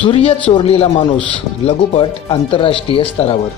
सूर्य चोरलेला माणूस लघुपट आंतरराष्ट्रीय स्तरावर.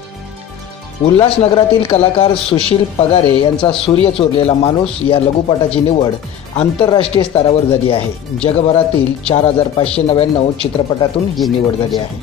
उल्हासनगरातील कलाकार सुशील पगारे यांचा सूर्य चोरलेला माणूस या लघुपटाची निवड आंतरराष्ट्रीय स्तरावर झाली आहे. जगभरातील चार हजार पाचशे नव्याण्णव चित्रपटातून ही निवड झाली आहे.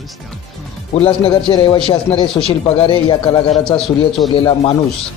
उल्हासनगरचे रहिवासी असणारे सुशील पगारे या कलाकाराचा सूर्य चोरलेला माणूस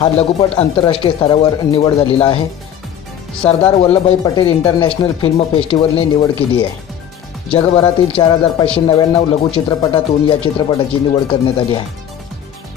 हा लघुपट आंतरराष्ट्रीय स्तरावर निवड झालेला आहे. सरदार वल्लभभाई पटेल इंटरनॅशनल फिल्म फेस्टिवलने निवड केली आहे. जगभरातील चार हजार पाचशे नव्याण्णव लघुचित्रपटातून या चित्रपटाची निवड करण्यात आली आहे.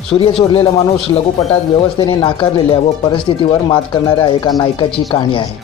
सूर्य चोरलेला माणूस लघुपटात व्यवस्थेने नाकारलेल्या व परिस्थितीवर मात करणाऱ्या एका नायकाची कहाणी आहे.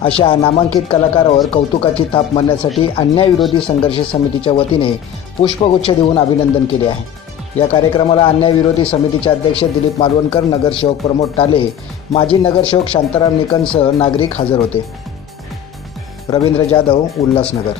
अशा नामांकित कलाकारावर कौतुकाची थाप मारण्यासाठी अन्यायविरोधी संघर्ष समितीच्या वतीने पुष्पगुच्छ देऊन अभिनंदन केले आहे. या कार्यक्रमाला अन्यायविरोधी समितीचे अध्यक्ष दिलीप मालवणकर नगरसेवक प्रमोद टाले माजी नगरसेवक शांताराम निकनसह नागरिक हजर होते. रवींद्र जाधव उल्हासनगर.